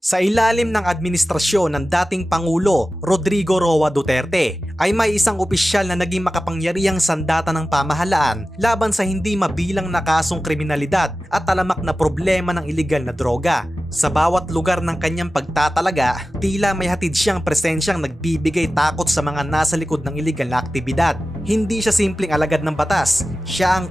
Sa ilalim ng administrasyon ng dating Pangulo Rodrigo Roa Duterte ay may isang opisyal na naging makapangyarihang sandata ng pamahalaan laban sa hindi mabilang na kasong kriminalidad at talamak na problema ng iligal na droga. Sa bawat lugar ng kanyang pagtatalaga, tila may hatid siyang presensyang nagbibigay takot sa mga nasa likod ng iligal na aktibidad. Hindi siya simpleng alagad ng batas, siya ang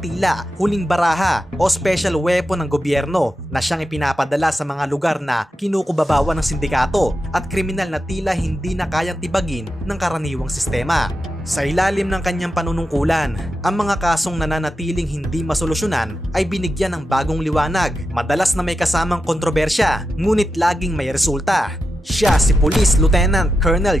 tila, huling baraha o special weapon ng gobyerno na siyang ipinapadala sa mga lugar na kinukubabawan ng sindikato at kriminal na tila hindi na kayang tibagin ng karaniwang sistema. Sa ilalim ng kanyang panunungkulan, ang mga kasong nananatiling hindi masolusyonan ay binigyan ng bagong liwanag, madalas na may kasamang kontrobersya, ngunit laging may resulta. Siya si Police Lieutenant Colonel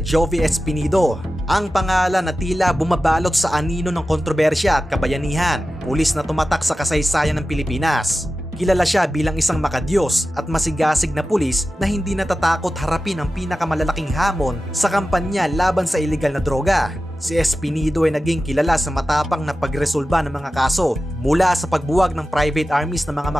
Jovi Espinido, ang pangalan na tila bumabalot sa anino ng kontrobersya at kabayanihan, pulis na tumatak sa kasaysayan ng Pilipinas. Kilala siya bilang isang makadyos at masigasig na pulis na hindi natatakot harapin ang pinakamalalaking hamon sa kampanya laban sa iligal na droga. Si Espinido ay naging kilala sa matapang na pagresolba ng mga kaso mula sa pagbuwag ng private armies ng mga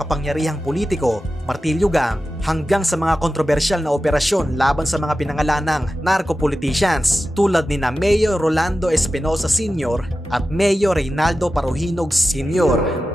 makapangyarihang politiko, martilyo gang, hanggang sa mga kontrobersyal na operasyon laban sa mga pinangalanang narco-politicians tulad ni na Mayor Rolando Espinosa Sr. at Mayor Reynaldo Paruhinog Sr.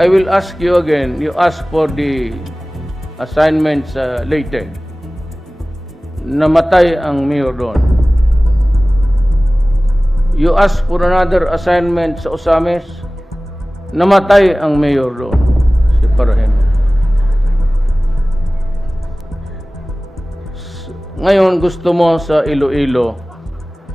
I will ask you again, you ask for the assignments uh, later. Namatay ang mayor doon. You ask for another assignment sa Osames. Namatay ang mayor doon. Si Parahen. S- Ngayon gusto mo sa Iloilo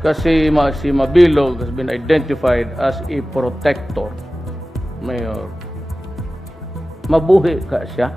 kasi si Mabilog has been identified as a protector. Mayor. Mabuhi ka siya.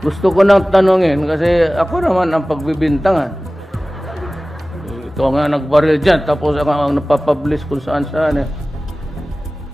Gusto ko nang tanungin kasi ako naman ang pagbibintangan. Ito nga nagbaril dyan tapos ako ang napapublish kung saan saan eh.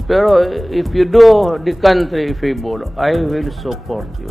Pero if you do the country a favor, I will support you.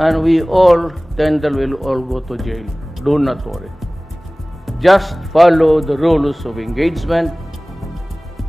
And we all, Tendel will all go to jail. Do not worry. Just follow the rules of engagement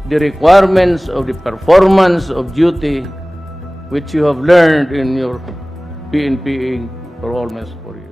the requirements of the performance of duty which you have learned in your PNP for almost four years.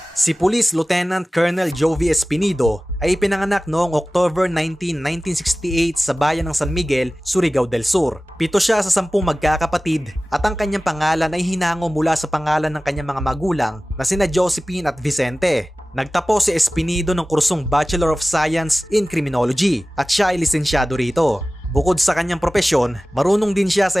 Si Police Lieutenant Colonel Jovi Espinido ay pinanganak noong October 19, 1968 sa bayan ng San Miguel, Surigao del Sur. Pito siya sa sampung magkakapatid at ang kanyang pangalan ay hinango mula sa pangalan ng kanyang mga magulang na sina Josephine at Vicente. Nagtapos si Espinido ng kursong Bachelor of Science in Criminology at siya ay lisensyado rito. Bukod sa kanyang propesyon, marunong din siya sa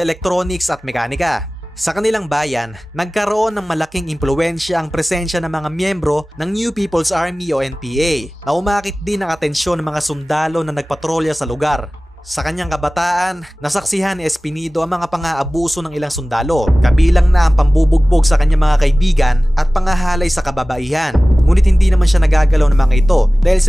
electronics at mekanika. Sa kanilang bayan, nagkaroon ng malaking impluensya ang presensya ng mga miyembro ng New People's Army o NPA na umakit din ang atensyon ng mga sundalo na nagpatrolya sa lugar. Sa kanyang kabataan, nasaksihan ni Espinido ang mga pang-aabuso ng ilang sundalo, kabilang na ang pambubugbog sa kanyang mga kaibigan at pangahalay sa kababaihan. Ngunit hindi naman siya nagagalaw ng mga ito dahil sa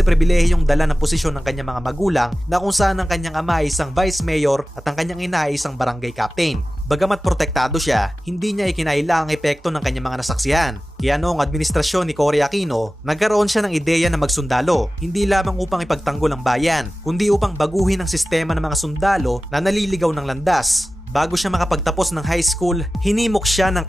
pribilehiyong dala ng posisyon ng kanyang mga magulang na kung saan ang kanyang ama ay isang vice mayor at ang kanyang ina ay isang barangay captain. Bagamat protektado siya, hindi niya ikinaila ang epekto ng kanyang mga nasaksihan. Kaya noong administrasyon ni Cory Aquino, nagkaroon siya ng ideya na magsundalo, hindi lamang upang ipagtanggol ang bayan, kundi upang baguhin ang sistema ng mga sundalo na naliligaw ng landas. Bago siya makapagtapos ng high school, hinimok siya ng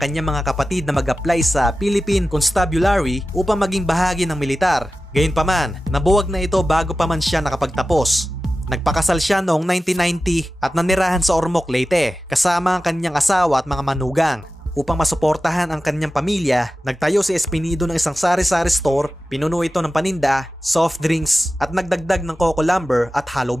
kanyang mga kapatid na mag-apply sa Philippine Constabulary upang maging bahagi ng militar. Gayunpaman, nabuwag na ito bago pa man siya nakapagtapos. Nagpakasal siya noong 1990 at nanirahan sa Ormoc, Leyte kasama ang kanyang asawa at mga manugang. Upang masuportahan ang kanyang pamilya, nagtayo si Espinido ng isang sari-sari store, pinuno ito ng paninda, soft drinks at nagdagdag ng coco lumber at hollow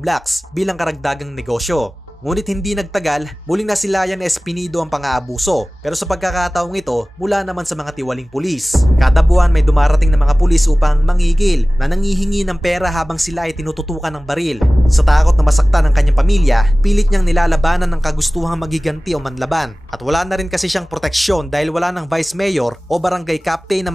blocks bilang karagdagang negosyo. Ngunit hindi nagtagal, muling nasilayan ni Espinido ang pang-aabuso. Pero sa pagkakataong ito, mula naman sa mga tiwaling pulis. Kada buwan may dumarating na mga pulis upang mangigil na nangihingi ng pera habang sila ay tinututukan ng baril. Sa takot na masaktan ang kanyang pamilya, pilit niyang nilalabanan ng kagustuhang magiganti o manlaban. At wala na rin kasi siyang proteksyon dahil wala ng vice mayor o barangay captain na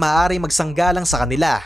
maaari magsanggalang sa kanila.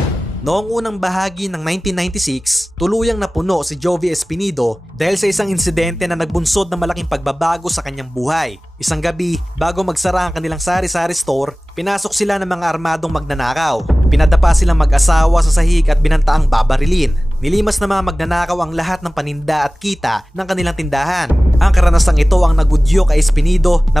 Noong unang bahagi ng 1996, tuluyang napuno si Jovi Espinido dahil sa isang insidente na nagbunsod ng malaking pagbabago sa kanyang buhay. Isang gabi, bago magsara ang kanilang sari-sari store, pinasok sila ng mga armadong magnanakaw. Pinadapa silang mag-asawa sa sahig at binantaang babarilin. Nilimas na mga magnanakaw ang lahat ng paninda at kita ng kanilang tindahan. Ang karanasang ito ang nagudyo kay Espinido na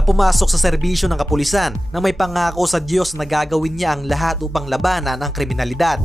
pumasok sa serbisyo ng kapulisan na may pangako sa Diyos na gagawin niya ang lahat upang labanan ang kriminalidad.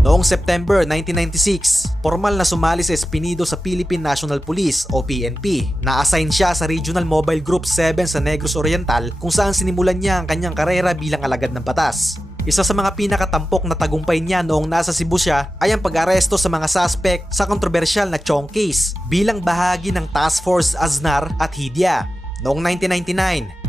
Noong September 1996, formal na sumali si Espinido sa Philippine National Police o PNP. Na-assign siya sa Regional Mobile Group 7 sa Negros Oriental kung saan sinimulan niya ang kanyang karera bilang alagad ng batas. Isa sa mga pinakatampok na tagumpay niya noong nasa Cebu siya ay ang pag-aresto sa mga suspect sa kontrobersyal na Chong case bilang bahagi ng Task Force Aznar at Hidya. Noong 1999,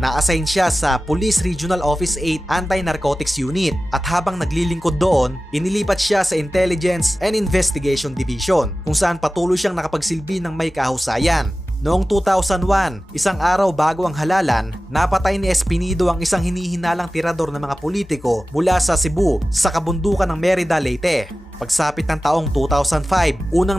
na-assign siya sa Police Regional Office 8 Anti-Narcotics Unit at habang naglilingkod doon, inilipat siya sa Intelligence and Investigation Division kung saan patuloy siyang nakapagsilbi ng may kahusayan. Noong 2001, isang araw bago ang halalan, napatay ni Espinido ang isang hinihinalang tirador ng mga politiko mula sa Cebu sa kabundukan ng Merida, Leyte. Pagsapit ng taong 2005, unang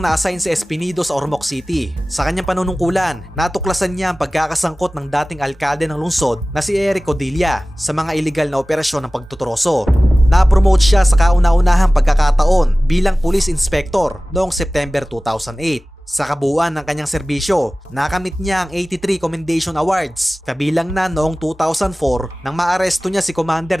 na-assign si Espinido sa Ormoc City. Sa kanyang panunungkulan, natuklasan niya ang pagkakasangkot ng dating alkalde ng lungsod na si Eric Codilla sa mga illegal na operasyon ng pagtuturoso. Na-promote siya sa kauna-unahang pagkakataon bilang police inspector noong September 2008. Sa kabuuan ng kanyang serbisyo, nakamit niya ang 83 Commendation Awards, kabilang na noong 2004 nang maaresto niya si Commander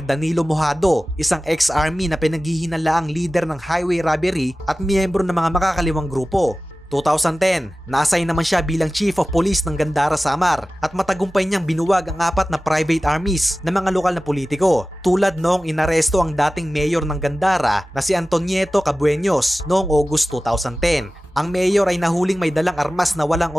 Danilo Mojado, isang ex-army na pinaghihinalaang leader ng highway robbery at miyembro ng mga makakaliwang grupo. 2010, na-assign naman siya bilang Chief of Police ng Gandara Samar at matagumpay niyang binuwag ang apat na private armies ng mga lokal na politiko tulad noong inaresto ang dating mayor ng Gandara na si Antonieto Cabueños noong August 2010. Ang mayor ay nahuling may dalang armas na walang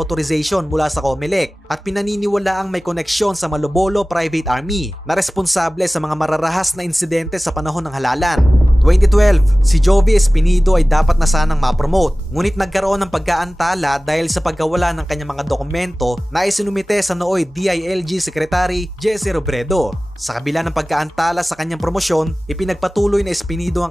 authorization mula sa COMELEC at pinaniniwala ang may koneksyon sa Malobolo Private Army na responsable sa mga mararahas na insidente sa panahon ng halalan. 2012, si Jovi Espinido ay dapat na sanang ma-promote ngunit nagkaroon ng pagkaantala dahil sa pagkawala ng kanyang mga dokumento na isinumite sa nooy DILG Secretary Jesse Robredo. Sa kabila ng pagkaantala sa kanyang promosyon, ipinagpatuloy na Espinido ang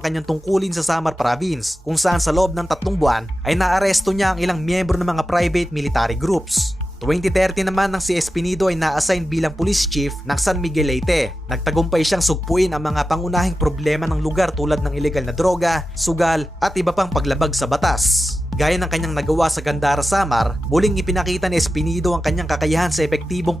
kanyang tungkulin sa Samar Province kung saan sa loob ng tatlong buwan ay naaresto niya ang ilang miyembro ng mga private military groups. 2030 naman nang si Espinido ay na-assign bilang police chief ng San Miguel Leyte. Nagtagumpay siyang sugpuin ang mga pangunahing problema ng lugar tulad ng ilegal na droga, sugal at iba pang paglabag sa batas. Gaya ng kanyang nagawa sa Gandara Samar, muling ipinakita ni Espinido ang kanyang kakayahan sa epektibong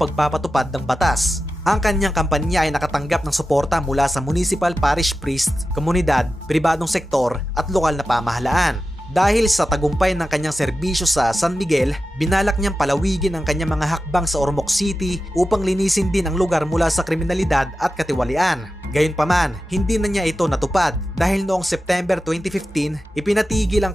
pagpapatupad ng batas. Ang kanyang kampanya ay nakatanggap ng suporta mula sa municipal parish priest, komunidad, pribadong sektor at lokal na pamahalaan. Dahil sa tagumpay ng kanyang serbisyo sa San Miguel, binalak niyang palawigin ang kanyang mga hakbang sa Ormoc City upang linisin din ang lugar mula sa kriminalidad at katiwalian. Gayunpaman, hindi na niya ito natupad dahil noong September 2015, ipinatigil ang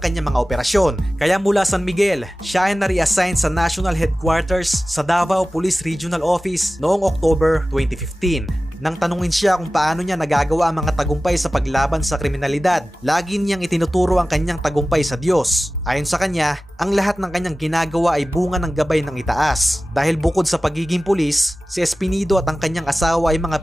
kanyang mga operasyon. Kaya mula San Miguel, siya ay na-reassign sa National Headquarters sa Davao Police Regional Office noong October 2015 nang tanungin siya kung paano niya nagagawa ang mga tagumpay sa paglaban sa kriminalidad. Lagi niyang itinuturo ang kanyang tagumpay sa Diyos. Ayon sa kanya, ang lahat ng kanyang ginagawa ay bunga ng gabay ng itaas. Dahil bukod sa pagiging pulis, si Espinido at ang kanyang asawa ay mga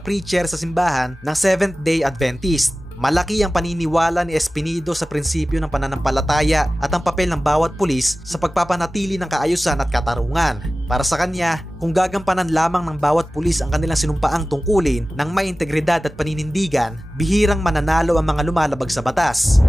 preacher sa simbahan ng Seventh-day Adventist. Malaki ang paniniwala ni Espinido sa prinsipyo ng pananampalataya at ang papel ng bawat pulis sa pagpapanatili ng kaayusan at katarungan. Para sa kanya, kung gagampanan lamang ng bawat pulis ang kanilang sinumpaang tungkulin ng may integridad at paninindigan, bihirang mananalo ang mga lumalabag sa batas.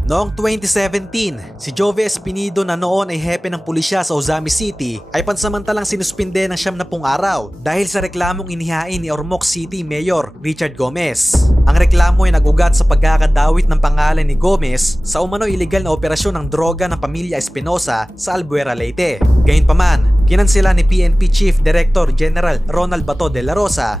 Noong 2017, si Jove Espinido na noon ay hepe ng pulisya sa Ozami City ay pansamantalang sinuspinde ng siyam na pung araw dahil sa reklamong inihain ni Ormoc City Mayor Richard Gomez. Ang reklamo ay nagugat sa pagkakadawit ng pangalan ni Gomez sa umano illegal na operasyon ng droga ng pamilya Espinosa sa Albuera, Leyte. Gayunpaman, kinansela ni PNP Chief Director General Ronald Bato de la Rosa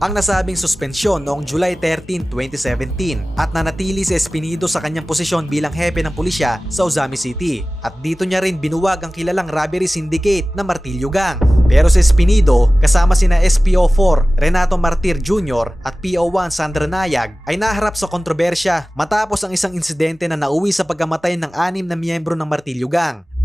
ang nasabing suspensyon noong July 13, 2017 at nanatili si Espinido sa kanyang posisyon bilang hepe ng pulisya sa Ozami City. At dito niya rin binuwag ang kilalang robbery syndicate na Martillo Gang. Pero si Espinido, kasama sina SPO4 Renato Martir Jr. at PO1 Sandra Nayag ay naharap sa kontrobersya matapos ang isang insidente na nauwi sa pagkamatay ng anim na miyembro ng Martillo Gang.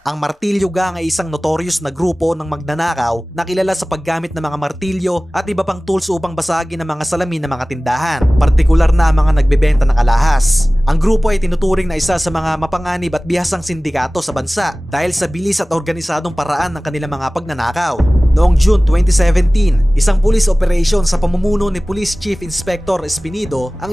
Ang Martilyo Gang ay isang notorious na grupo ng magnanakaw na kilala sa paggamit ng mga martilyo at iba pang tools upang basagin ang mga salamin ng mga tindahan, partikular na ang mga nagbebenta ng alahas. Ang grupo ay tinuturing na isa sa mga mapanganib at bihasang sindikato sa bansa dahil sa bilis at organisadong paraan ng kanilang mga pagnanakaw. Noong June 2017, isang police operation sa pamumuno ni Police Chief Inspector Espinido ang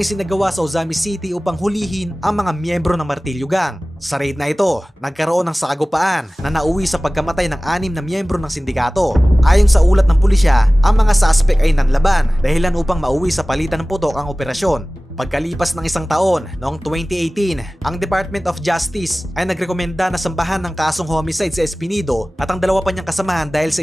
isinagawa sa Ozami City upang hulihin ang mga miyembro ng Martilyo Gang. Sa raid na ito, nagkaroon ng sagupaan na nauwi sa pagkamatay ng anim na miyembro ng sindikato. Ayon sa ulat ng pulisya, ang mga suspect ay nanlaban dahilan upang mauwi sa palitan ng putok ang operasyon. Pagkalipas ng isang taon, noong 2018, ang Department of Justice ay nagrekomenda na sambahan ng kasong homicide sa Espinido at ang dalawa pa niyang kasamahan dahil sa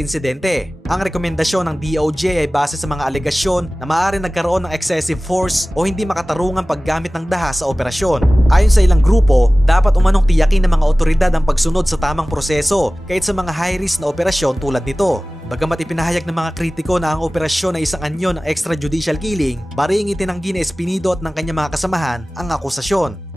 insidente. Ang rekomendasyon ng DOJ ay base sa mga alegasyon na maaari nagkaroon ng excessive force o hindi makatarungang paggamit ng daha sa operasyon. Ayon sa ilang grupo, dapat umanong tiyakin ng mga otoridad ang pagsunod sa tamang proseso kahit sa mga high-risk na operasyon tulad nito. Bagamat ipinahayag ng mga kritiko na ang operasyon ay isang anyo ng extrajudicial killing, baring itinanggi ni Espinido at ng kanyang mga kasamahan ang akusasyon.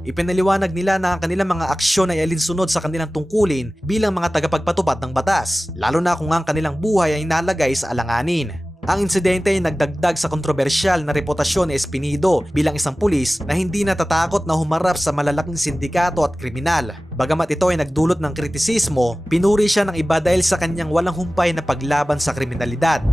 Ipinaliwanag nila na ang kanilang mga aksyon ay alinsunod sa kanilang tungkulin bilang mga tagapagpatupad ng batas, lalo na kung ang kanilang buhay ay nalagay sa alanganin. Ang insidente ay nagdagdag sa kontrobersyal na reputasyon ni Espinido bilang isang pulis na hindi natatakot na humarap sa malalaking sindikato at kriminal. Bagamat ito ay nagdulot ng kritisismo, pinuri siya ng iba dahil sa kanyang walang humpay na paglaban sa kriminalidad.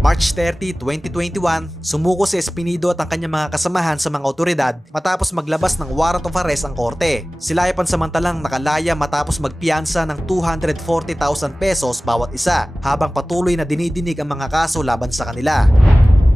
March 30, 2021, sumuko si Espinido at ang kanyang mga kasamahan sa mga otoridad matapos maglabas ng warrant of arrest ang korte. Sila ay pansamantalang nakalaya matapos magpiyansa ng 240,000 pesos bawat isa habang patuloy na dinidinig ang mga kaso laban sa kanila.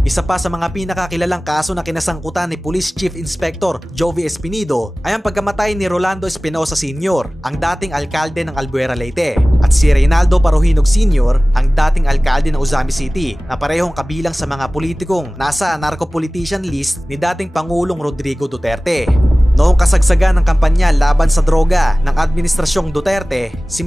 Isa pa sa mga pinakakilalang kaso na kinasangkutan ni Police Chief Inspector Jovi Espinido ay ang pagkamatay ni Rolando Espinosa Sr., ang dating alkalde ng Albuera Leyte, si Reynaldo Paruhinog Sr., ang dating alkalde ng Uzami City na parehong kabilang sa mga politikong nasa narco-politician list ni dating Pangulong Rodrigo Duterte. Noong kasagsagan ng kampanya laban sa droga ng Administrasyong Duterte, si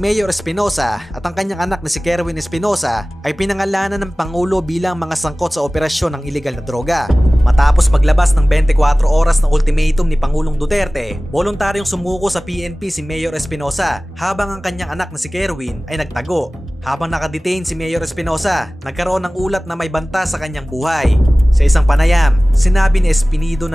Mayor Espinosa at ang kanyang anak na si Kerwin Espinosa ay pinangalanan ng Pangulo bilang mga sangkot sa operasyon ng ilegal na droga. Matapos maglabas ng 24 oras na ultimatum ni Pangulong Duterte, voluntaryong sumuko sa PNP si Mayor Espinosa habang ang kanyang anak na si Kerwin ay nagtago. Habang nakadetain si Mayor Espinosa, nagkaroon ng ulat na may banta sa kanyang buhay. Sa isang panayam, sinabi ni Espinido na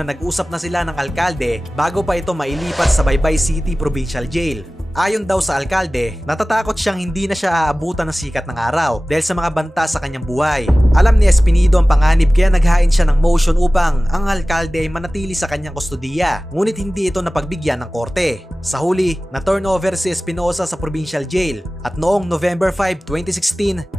nag-usap na sila ng alkalde bago pa ito mailipat sa Baybay City Provincial Jail. Ayon daw sa alkalde, natatakot siyang hindi na siya aabutan ng sikat ng araw dahil sa mga banta sa kanyang buhay. Alam ni Espinido ang panganib kaya naghain siya ng motion upang ang alkalde ay manatili sa kanyang kustodiya, ngunit hindi ito napagbigyan ng korte. Sa huli, na turnover si Espinosa sa provincial jail at noong November 5, 2016,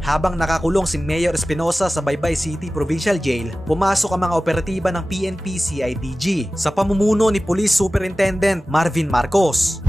habang nakakulong si Mayor Espinosa sa Baybay City Provincial Jail, pumasok ang mga operatiba ng PNP CIDG sa pamumuno ni Police Superintendent Marvin Marcos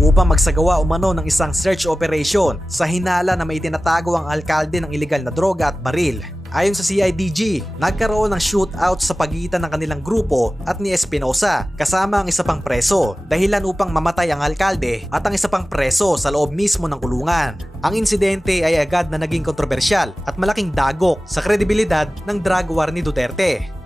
upang magsagawa umano ng isang search operation sa hinala na may tinatago ang alkalde ng ilegal na droga at baril. Ayon sa CIDG, nagkaroon ng shootout sa pagitan ng kanilang grupo at ni Espinosa kasama ang isa pang preso dahilan upang mamatay ang alkalde at ang isa pang preso sa loob mismo ng kulungan. Ang insidente ay agad na naging kontrobersyal at malaking dagok sa kredibilidad ng drug war ni Duterte.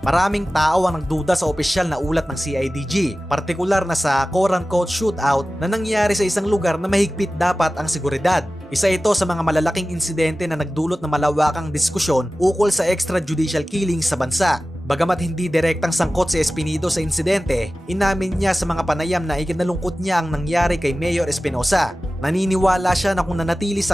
Maraming tao ang nagduda sa opisyal na ulat ng CIDG, partikular na sa quote-unquote shootout na nangyari sa isang lugar na mahigpit dapat ang seguridad. Isa ito sa mga malalaking insidente na nagdulot ng malawakang diskusyon ukol sa extrajudicial killing sa bansa. Bagamat hindi direktang sangkot si Espinido sa insidente, inamin niya sa mga panayam na ikinalungkot niya ang nangyari kay Mayor Espinosa. Naniniwala siya na kung nanatili sa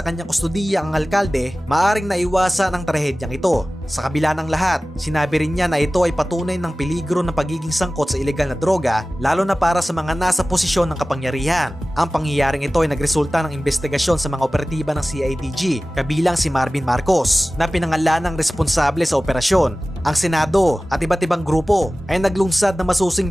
kanyang kustudiya ang alkalde, maaring naiwasan ang trahedyang ito. Sa kabila ng lahat, sinabi rin niya na ito ay patunay ng peligro ng pagiging sangkot sa ilegal na droga lalo na para sa mga nasa posisyon ng kapangyarihan. Ang pangyayaring ito ay nagresulta ng investigasyon sa mga operatiba ng CIDG kabilang si Marvin Marcos na pinangalan ng responsable sa operasyon. Ang Senado at iba't ibang grupo ay naglungsad ng masusing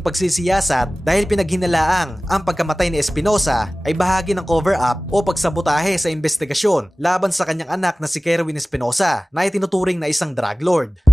pagsisiyasat dahil pinaghinalaang ang pagkamatay ni Espinosa ay bahagi ng cover-up o pagsabotahe sa investigasyon laban sa kanyang anak na si Kerwin Espinosa na itinuturing na isang drug lord.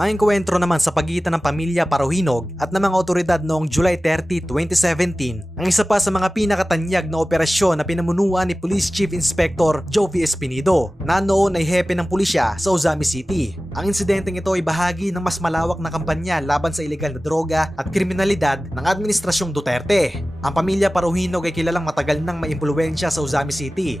Ang engkwentro naman sa pagitan ng pamilya Paruhinog at ng mga otoridad noong July 30, 2017 ang isa pa sa mga pinakatanyag na operasyon na pinamunuan ni Police Chief Inspector Jovi Espinido na noon ay hepe ng pulisya sa Ozami City. Ang insidenteng ito ay bahagi ng mas malawak na kampanya laban sa ilegal na droga at kriminalidad ng Administrasyong Duterte. Ang pamilya Paruhinog ay kilalang matagal nang maimpluwensya sa Ozami City.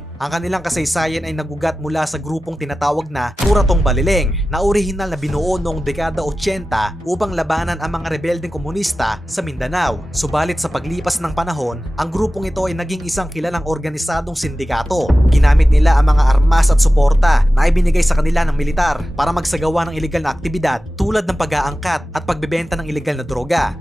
Ang kanilang kasaysayan ay nagugat mula sa grupong tinatawag na Turatong Balileng na orihinal na binuo noong dekada 80 upang labanan ang mga rebeldeng komunista sa Mindanao. Subalit sa paglipas ng panahon, ang grupong ito ay naging isang kilalang organisadong sindikato. Ginamit nila ang mga armas at suporta na ibinigay sa kanila ng militar para magsagawa ng ilegal na aktibidad tulad ng pag-aangkat at pagbebenta ng ilegal na droga,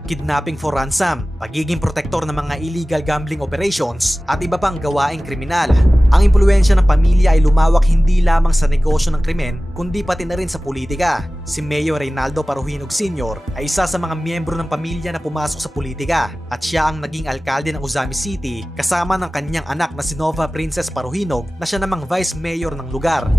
kidnapping for ransom, pagiging protektor ng mga illegal gambling operations at iba pang gawaing kriminal. Ang impluensya ng pamilya ay lumawak hindi lamang sa negosyo ng krimen kundi pati na rin sa politika. Si Mayor Reynaldo Paruhinog Sr. ay isa sa mga miyembro ng pamilya na pumasok sa politika at siya ang naging alkalde ng Uzami City kasama ng kanyang anak na si Nova Princess Paruhinog na siya namang vice mayor ng lugar.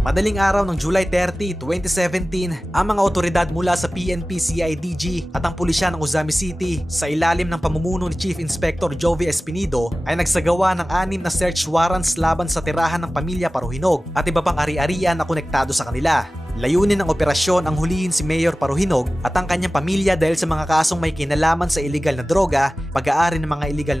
Madaling araw ng July 30, 2017, ang mga otoridad mula sa PNP CIDG at ang pulisya ng Uzami City sa ilalim ng pamumuno ni Chief Inspector Jovi Espinido ay nagsagawa ng anim na search warrants laban sa tirahan ng pamilya Paruhinog at iba pang ari-arian na konektado sa kanila. Layunin ng operasyon ang hulihin si Mayor Paruhinog at ang kanyang pamilya dahil sa mga kasong may kinalaman sa illegal na droga, pag-aari ng mga illegal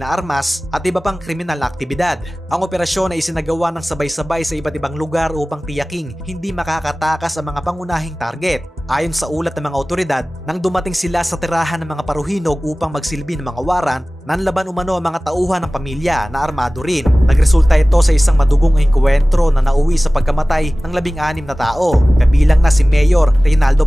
na armas at iba pang kriminal na aktibidad. Ang operasyon ay isinagawa ng sabay-sabay sa iba't ibang lugar upang tiyaking hindi makakatakas ang mga pangunahing target. Ayon sa ulat ng mga otoridad, nang dumating sila sa tirahan ng mga paruhinog upang magsilbi ng mga warrant, nanlaban umano ang mga tauhan ng pamilya na armado rin. Nagresulta ito sa isang madugong engkwentro na nauwi sa pagkamatay ng labing-anim na tao, kabilang na si Mayor Reynaldo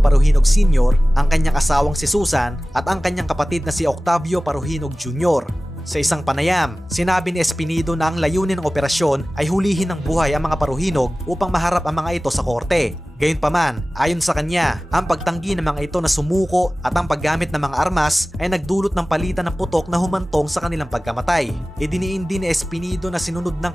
Paruhinog Sr., ang kanyang asawang si Susan at ang kanyang kapatid na si Octavio Paruhinog Jr. Sa isang panayam, sinabi ni Espinido na ang layunin ng operasyon ay hulihin ng buhay ang mga paruhinog upang maharap ang mga ito sa korte. Gayunpaman, ayon sa kanya, ang pagtanggi ng mga ito na sumuko at ang paggamit ng mga armas ay nagdulot ng palitan ng putok na humantong sa kanilang pagkamatay. Idiniin din ni Espinido na sinunod ng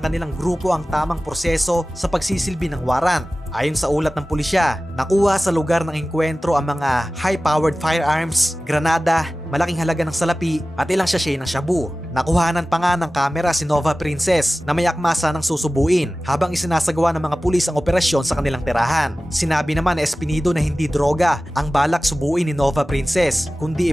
kanilang grupo ang tamang proseso sa pagsisilbi ng warrant. Ayon sa ulat ng pulisya, nakuha sa lugar ng engkwentro ang mga high-powered firearms, granada, malaking halaga ng salapi at ilang sachet ng shabu. Nakuhanan pa nga ng kamera si Nova Princess na may akmasa ng susubuin habang isinasagawa ng mga pulis ang operasyon sa kanilang tirahan. Sinabi naman ni Espinido na hindi droga ang balak subuin ni Nova Princess kundi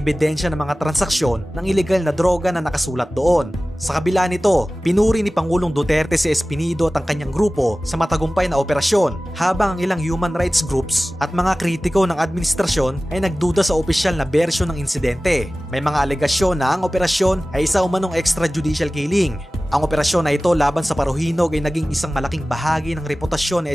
ebidensya ng mga transaksyon ng ilegal na droga na nakasulat doon. Sa kabila nito, pinuri ni Pangulong Duterte si Espinido at ang kanyang grupo sa matagumpay na operasyon habang ang ilang human rights groups at mga kritiko ng administrasyon ay nagduda sa opisyal na bersyon ng insidente. May mga alegasyon na ang operasyon ay isa umanong extrajudicial killing. Ang operasyon na ito laban sa Paruhinog ay naging isang malaking bahagi ng reputasyon ni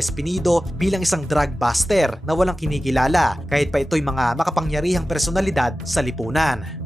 Espinido bilang isang drug buster na walang kinikilala kahit pa ito'y mga makapangyarihang personalidad sa lipunan.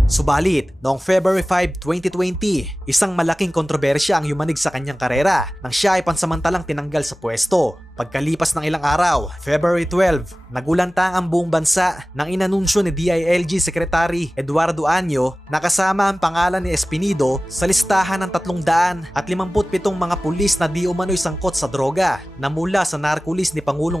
Subalit, noong February 5, 2020, isang malaking kontrobersya ang yumanig sa kanyang karera nang siya ay pansamantalang tinanggal sa pwesto. Pagkalipas ng ilang araw, February 12, nagulantang ang buong bansa nang inanunsyo ni DILG Secretary Eduardo Anyo na kasama ang pangalan ni Espinido sa listahan ng 300 at 57 mga pulis na di umano'y sangkot sa droga na mula sa narkulis ni Pangulong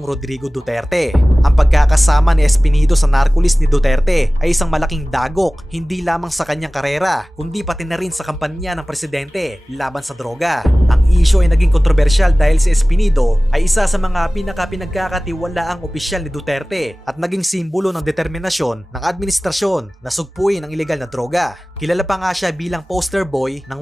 Rodrigo Duterte. Ang pagkakasama ni Espinido sa narkulis ni Duterte ay isang malaking dagok hindi lamang sa kanyang karera kundi pati na rin sa kampanya ng presidente laban sa droga. Ang issue ay naging kontrobersyal dahil si Espinido ay isa sa mga pinaka-pinagkakatiwalaang opisyal ni Duterte at naging simbolo ng determinasyon ng administrasyon na sugpuin ang ilegal na droga. Kilala pa nga siya bilang poster boy ng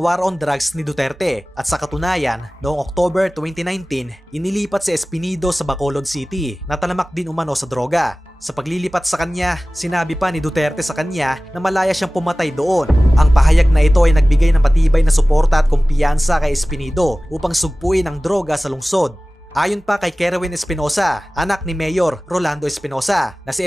war on drugs ni Duterte at sa katunayan, noong October 2019, inilipat si Espinido sa Bacolod City na talamak din umano sa droga. Sa paglilipat sa kanya, sinabi pa ni Duterte sa kanya na malaya siyang pumatay doon. Ang pahayag na ito ay nagbigay ng matibay na suporta at kumpiyansa kay Espinido upang sugpuin ang droga sa lungsod. Ayon pa kay Kerwin Espinosa, anak ni Mayor Rolando Espinosa, na si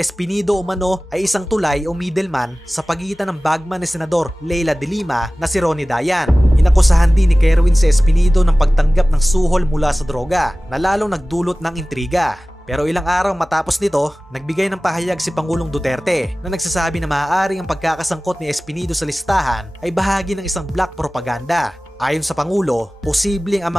Espinido umano ay isang tulay o middleman sa pagitan ng bagman ni Senador Leila de Lima na si Ronnie Dayan. Inakusahan din ni Kerwin si Espinido ng pagtanggap ng suhol mula sa droga na lalong nagdulot ng intriga. Pero ilang araw matapos nito, nagbigay ng pahayag si Pangulong Duterte na nagsasabi na maaaring ang pagkakasangkot ni Espinido sa listahan ay bahagi ng isang black propaganda. Ayon sa Pangulo, posibleng ang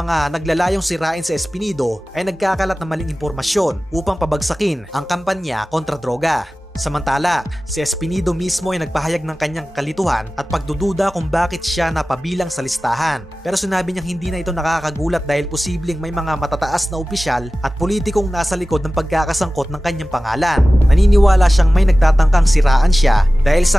mga naglalayong sirain sa Espinido ay nagkakalat ng maling impormasyon upang pabagsakin ang kampanya kontra droga. Samantala, si Espinido mismo ay nagpahayag ng kanyang kalituhan at pagdududa kung bakit siya napabilang sa listahan. Pero sinabi niyang hindi na ito nakakagulat dahil posibleng may mga matataas na opisyal at politikong nasa likod ng pagkakasangkot ng kanyang pangalan. Naniniwala siyang may nagtatangkang siraan siya dahil sa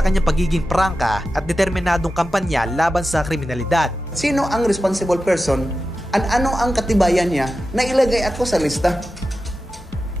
kanyang pagiging prangka at determinadong kampanya laban sa kriminalidad. Sino ang responsible person at ano ang katibayan niya na ilagay ako sa lista?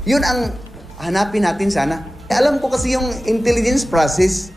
Yun ang hanapin natin sana. Alam ko kasi yung intelligence process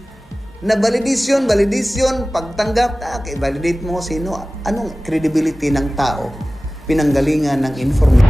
na validation, validation, pagtanggap, ah, okay, validate mo sino, anong credibility ng tao, pinanggalingan ng information.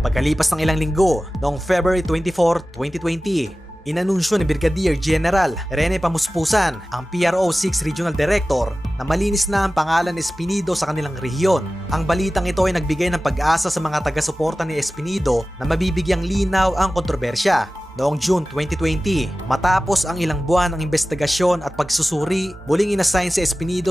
Pagkalipas ng ilang linggo, noong February 24, 2020, Inanunsyo ni Brigadier General Rene Pamuspusan, ang PRO6 Regional Director, na malinis na ang pangalan ni Espinido sa kanilang rehiyon. Ang balitang ito ay nagbigay ng pag-asa sa mga taga-suporta ni Espinido na mabibigyang linaw ang kontrobersya. Noong June 2020, matapos ang ilang buwan ng investigasyon at pagsusuri, muling inassign si Espinido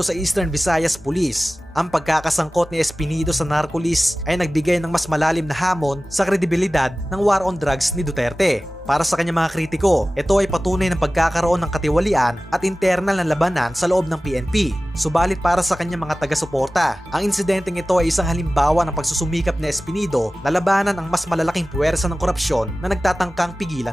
sa Eastern Visayas Police. Ang pagkakasangkot ni Espinido sa narcolis ay nagbigay ng mas malalim na hamon sa kredibilidad ng war on drugs ni Duterte. Para sa kanyang mga kritiko, ito ay patunay ng pagkakaroon ng katiwalian at internal na labanan sa loob ng PNP. Subalit para sa kanyang mga taga-suporta, ang insidenteng ito ay isang halimbawa ng pagsusumikap ni Espinido na labanan ang mas malalaking puwersa ng korupsyon na nagtatangkang pigilan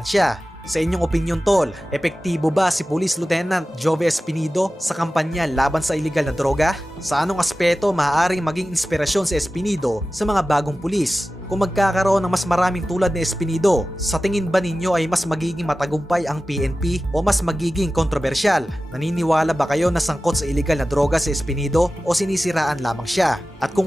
siya. Sa inyong opinion tol, epektibo ba si Police Lieutenant Jove Espinido sa kampanya laban sa illegal na droga? Sa anong aspeto maaaring maging inspirasyon si Espinido sa mga bagong pulis? Kung magkakaroon ng mas maraming tulad ni Espinido, sa tingin ba ninyo ay mas magiging matagumpay ang PNP o mas magiging kontrobersyal? Naniniwala ba kayo na sangkot sa illegal na droga si Espinido o sinisiraan lamang siya? At kung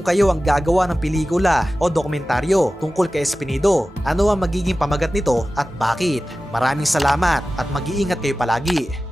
kayo ang gagawa ng pelikula o dokumentaryo tungkol kay Espinido, ano ang magiging pamagat nito at bakit? Maraming salamat at mag-iingat kayo palagi.